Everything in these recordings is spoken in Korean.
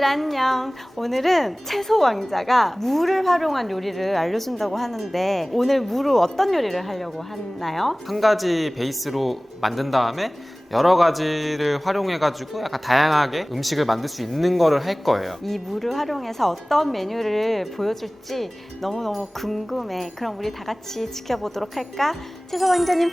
친구들 안녕. 오늘은 채소 왕자가 물을 활용한 요리를 알려준다고 하는데 오늘 물로 어떤 요리를 하려고 하나요? 한 가지 베이스로 만든 다음에 여러 가지를 활용해가지고 약간 다양하게 음식을 만들 수 있는 거를 할 거예요. 이 물을 활용해서 어떤 메뉴를 보여줄지 너무너무 궁금해. 그럼 우리 다 같이 지켜보도록 할까? 채소 왕자님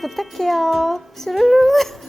부탁해요. 슈르르.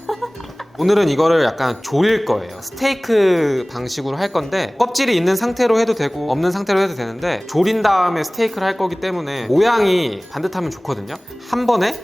오늘은 이거를 약간 조릴 거예요. 스테이크 방식으로 할 건데 껍질이 있는 상태로 해도 되고 없는 상태로 해도 되는데 조린 다음에 스테이크를 할 거기 때문에 모양이 반듯하면 좋거든요. 한 번에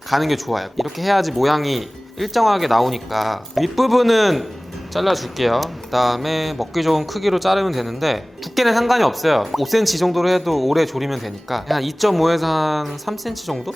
가는 게 좋아요. 이렇게 해야지 모양이 일정하게 나오니까 윗부분은 잘라줄게요. 그 다음에 먹기 좋은 크기로 자르면 되는데 두께는 상관이 없어요. 5cm 정도로 해도 오래 조리면 되니까 한 2.5에서 한 3cm 정도?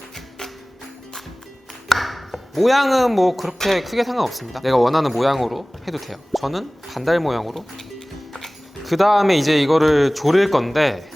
모양은 뭐 그렇게 크게 상관없습니다. 내가 원하는 모양으로 해도 돼요. 저는 반달 모양으로. 그 다음에 이제 이거를 조릴 건데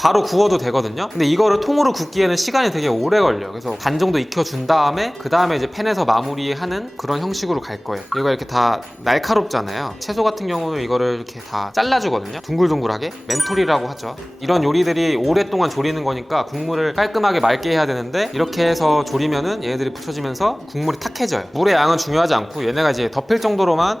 바로 구워도 되거든요. 근데 이거를 통으로 굽기에는 시간이 되게 오래 걸려요. 그래서 반 정도 익혀준 다음에 그 다음에 이제 팬에서 마무리하는 그런 형식으로 갈 거예요. 이거 이렇게 다 날카롭잖아요. 채소 같은 경우는 이거를 이렇게 다 잘라주거든요. 둥글둥글하게 멘토리라고 하죠. 이런 요리들이 오랫동안 조리는 거니까 국물을 깔끔하게 맑게 해야 되는데 이렇게 해서 조리면은 얘네들이 붙여지면서 국물이 탁해져요. 물의 양은 중요하지 않고 얘네가 이제 덮일 정도로만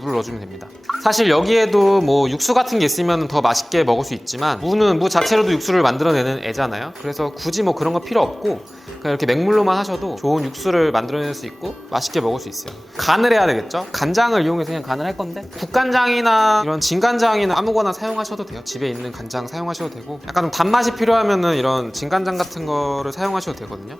물을 넣어주면 됩니다. 사실 여기에도 뭐 육수 같은 게 있으면 더 맛있게 먹을 수 있지만 무는 무 자체로도 육수를 만들어내는 애잖아요. 그래서 굳이 뭐 그런 거 필요 없고 그냥 이렇게 맹물로만 하셔도 좋은 육수를 만들어낼 수 있고 맛있게 먹을 수 있어요. 간을 해야 되겠죠? 간장을 이용해서 그냥 간을 할 건데 국간장이나 이런 진간장이나 아무거나 사용하셔도 돼요. 집에 있는 간장 사용하셔도 되고 약간 좀 단맛이 필요하면은 이런 진간장 같은 거를 사용하셔도 되거든요.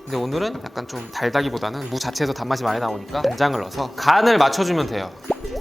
근데 오늘은 약간 좀 달다기보다는 무 자체에서 단맛이 많이 나오니까 간장을 넣어서 간을 맞춰주면 돼요.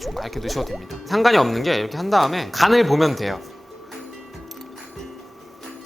좀 이렇게 넣으셔도 됩니다. 상관이 없는 게 이렇게 한 다음에 간을 보면 돼요.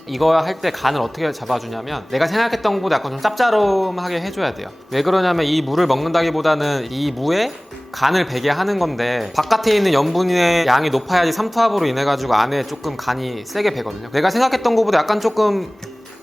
이거 할 때 간을 어떻게 잡아주냐면 내가 생각했던 것보다 약간 좀 짭짤하게 해줘야 돼요. 왜 그러냐면 이 물을 먹는다기보다는 이 무에 간을 배게 하는 건데 바깥에 있는 염분의 양이 높아야지 삼투압으로 인해 가지고 안에 조금 간이 세게 배거든요. 내가 생각했던 것보다 약간 조금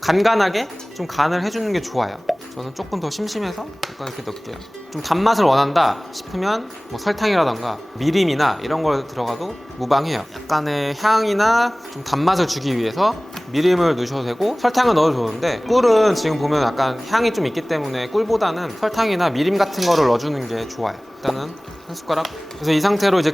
간간하게 좀 간을 해주는 게 좋아요 저는 조금 더 심심해서 약간 이렇게 넣을게요. 좀 단맛을 원한다 싶으면 뭐 설탕이라던가 미림이나 이런 걸 들어가도 무방해요. 약간의 향이나 좀 단맛을 주기 위해서 미림을 넣으셔도 되고 설탕을 넣어도 좋은데 꿀은 지금 보면 약간 향이 좀 있기 때문에 꿀보다는 설탕이나 미림 같은 거를 넣어주는 게 좋아요. 일단은 한 숟가락. 그래서 이 상태로 이제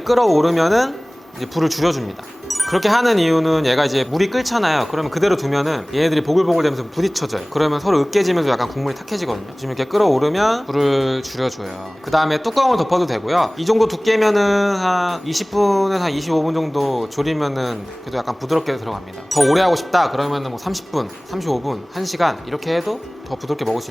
끓어오르면은 이제 불을 줄여줍니다 그렇게 하는 이유는 얘가 이제 물이 끓잖아요. 그러면 그대로 두면은 얘네들이 보글보글 되면서 부딪혀져요. 그러면 서로 으깨지면서 약간 국물이 탁해지거든요. 지금 이렇게 끓어오르면 불을 줄여줘요. 그 다음에 뚜껑을 덮어도 되고요. 이 정도 두께면은 한 20분에서 한 25분 정도 조리면은 그래도 약간 부드럽게 들어갑니다. 더 오래 하고 싶다 그러면은 뭐 30분, 35분, 1시간 이렇게 해도 더 부드럽게 먹을 수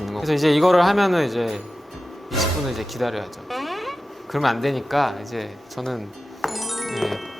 있는 거고. 그래서 이제 이거를 하면은 이제 20분을 이제 기다려야죠. 그러면 안 되니까 이제 저는 예.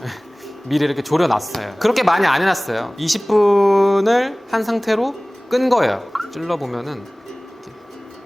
미리 이렇게 졸여놨어요. 그렇게 많이 안 해놨어요. 20분을 한 상태로 끈 거예요. 찔러보면은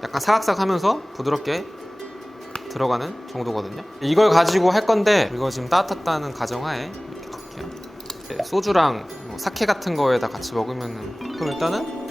약간 사각사각 하면서 부드럽게 들어가는 정도거든요. 이걸 가지고 할 건데 이거 지금 따뜻하다는 가정하에 이렇게 넣을게요. 네, 소주랑 뭐 사케 같은 거에다 같이 먹으면은 그럼 일단은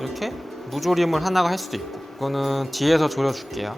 이렇게 무조림을 하나가 할 수도 있고 이거는 뒤에서 졸여줄게요.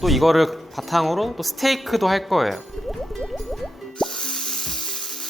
또 이거를 바탕으로 또 스테이크도 할 거예요.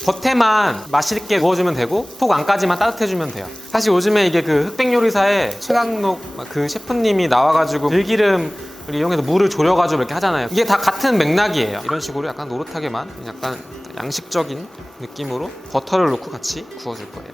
겉에만 맛있게 구워주면 되고 속 안까지만 따뜻해주면 돼요. 사실 요즘에 이게 그 흑백 요리사에 최강록 그 셰프님이 나와가지고 들기름 을 이용해서 물을 졸여가지고 이렇게 하잖아요. 이게 다 같은 맥락이에요. 이런 식으로 약간 노릇하게만 약간 양식적인 느낌으로 버터를 넣고 같이 구워줄 거예요.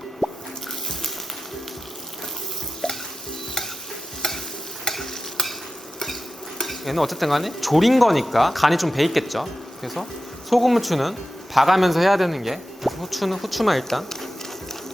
얘는 어쨌든 간에 졸인 거니까 간이 좀 배 있겠죠. 그래서 소금 후추는 봐가면서 해야 되는 게 후추는 후추만 일단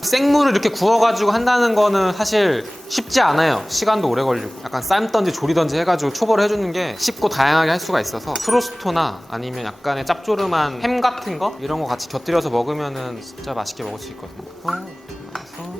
생물을 이렇게 구워가지고 한다는 거는 사실 쉽지 않아요. 시간도 오래 걸리고 약간 삶던지 조리던지 해가지고 초벌을 해주는 게 쉽고 다양하게 할 수가 있어서 프로스토나 아니면 약간의 짭조름한 햄 같은 거 이런 거 같이 곁들여서 먹으면은 진짜 맛있게 먹을 수 있거든요. 그래서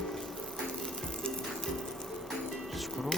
이런 식으로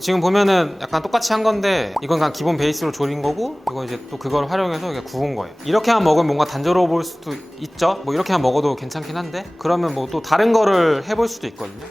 지금 보면은 약간 똑같이 한 건데 이건 그냥 기본 베이스로 조린 거고 이건 이제 또 그걸 활용해서 그냥 구운 거예요. 이렇게만 먹으면 뭔가 단조로워 보일 수도 있죠? 뭐 이렇게만 먹어도 괜찮긴 한데 그러면 뭐 또 다른 거를 해볼 수도 있거든요